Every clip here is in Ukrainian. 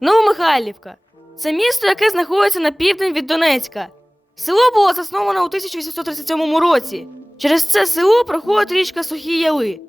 Новомихайлівка. Це місто, яке знаходиться на південь від Донецька. Село було засноване у 1837 році. Через це село проходить річка Сухі Яли.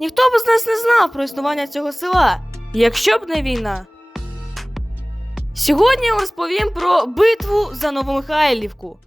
Ніхто б з нас не знав про існування цього села, якщо б не війна. Сьогодні я розповім про битву за Новомихайлівку.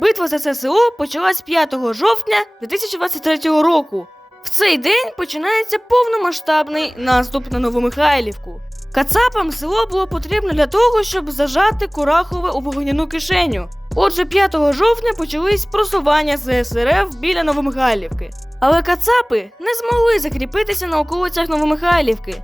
Битва за це село почалась 5 жовтня 2023 року. В цей день починається повномасштабний наступ на Новомихайлівку. Кацапам село було потрібно для того, щоб зажати Курахове у вогняну кишеню. Отже, 5 жовтня почались просування ЗСРФ біля Новомихайлівки. Але кацапи не змогли закріпитися на околицях Новомихайлівки.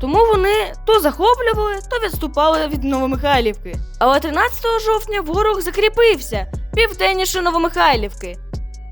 Тому вони то захоплювали, то відступали від Новомихайлівки. Але 13 жовтня ворог закріпився південніше Новомихайлівки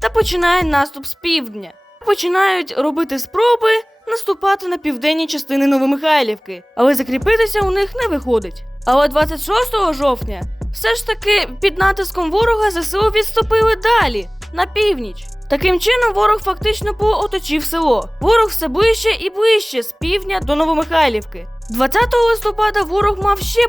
та починає наступ з півдня. Починають робити спроби наступати на південні частини Новомихайлівки, але закріпитися у них не виходить. Але 26 жовтня все ж таки під натиском ворога ЗСУ відступили далі, на північ. Таким чином, ворог фактично пооточив село. Ворог все ближче і ближче з півдня до Новомихайлівки. 20 листопада ворог мав ще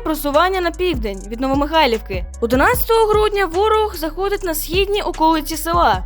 просування на південь від Новомихайлівки. 11 грудня ворог заходить на східні околиці села.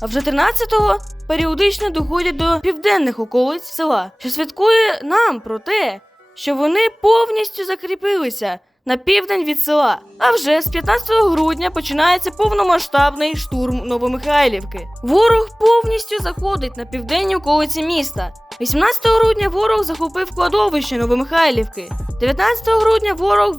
А вже 13-го періодично доходять до південних околиць села, що свідкує нам про те, що вони повністю закріпилися на південь від села. А вже з 15 грудня починається повномасштабний штурм Новомихайлівки. Ворог повністю заходить на південні околиці міста. 18 грудня ворог захопив кладовище Новомихайлівки. 19 грудня ворог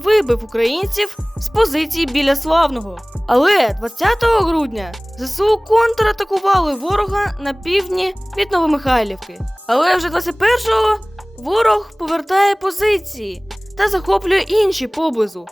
вибив українців з позицій біля Славного. Але 20 грудня ЗСУ контратакували ворога на півдні від Новомихайлівки. Але вже 21-го ворог повертає позиції та захоплює інші поблизу.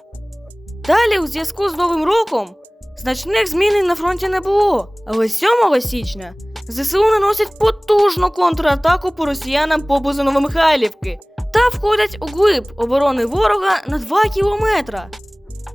Далі, у зв'язку з Новим роком, значних змін на фронті не було. Але 7 січня ЗСУ наносять потужну контратаку по росіянам поблизу Новомихайлівки та входять у глиб оборони ворога на 2 кілометра.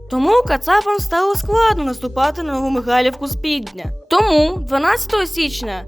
Тому кацапам стало складно наступати на Новомихайлівку з півдня. Тому 12 січня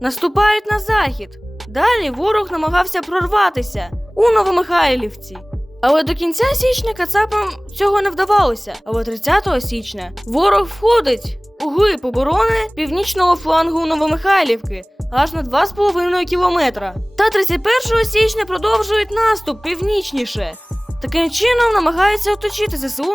наступають на захід. Далі ворог намагався прорватися у Новомихайлівці. Але до кінця січня кацапам цього не вдавалося. Але 30 січня ворог входить у глиб оборони північного флангу Новомихайлівки аж на 2,5 кілометра. Та 31 січня продовжують наступ північніше. Таким чином намагається оточити ЗСУ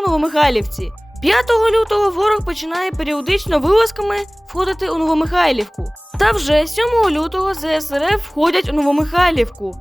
Новомихайлівці. 5 лютого ворог починає періодично вилазками входити у Новомихайлівку. Та вже 7 лютого ЗСРФ входять у Новомихайлівку.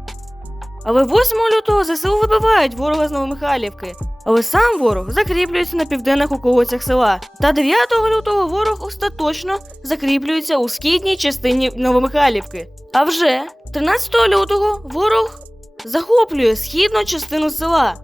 Але 8 лютого ЗСУ вибивають ворога з Новомихайлівки. Але сам ворог закріплюється на південних околицях села. Та 9 лютого ворог остаточно закріплюється у східній частині Новомихайлівки. А вже 13 лютого ворог захоплює східну частину села.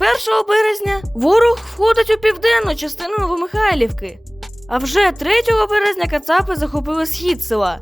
1 березня ворог входить у південну частину Новомихайлівки. А вже 3 березня кацапи захопили схід села.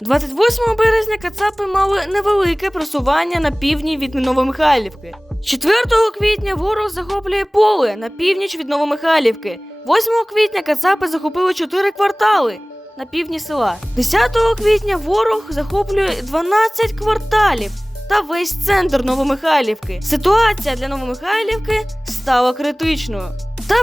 28 березня кацапи мали невелике просування на півдні від Новомихайлівки. 4 квітня ворог захоплює поле на північ від Новомихайлівки. 8 квітня кацапи захопили 4 квартали на півдні села. 10 квітня ворог захоплює 12 кварталів та весь центр Новомихайлівки. Ситуація для Новомихайлівки стала критичною. Та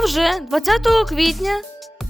вже 20 квітня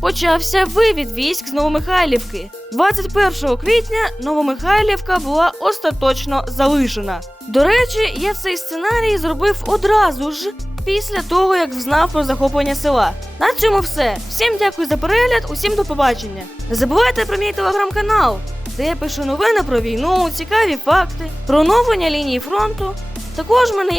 почався вивід військ з Новомихайлівки. 21 квітня Новомихайлівка була остаточно залишена. До речі, я цей сценарій зробив одразу ж після того, як взнав про захоплення села. На цьому все. Всім дякую за перегляд, усім до побачення. Не забувайте про мій телеграм-канал, де я пишу новини про війну, цікаві факти, про оновлення лінії фронту. Також в мене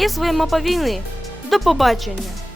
є своя мапа війни. До побачення!